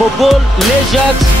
Popol, l'Ajax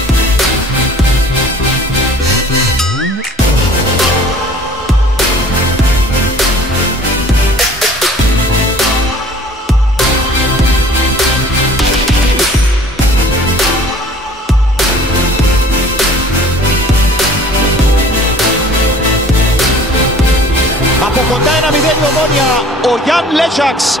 navideño Monia o Jan Lejax.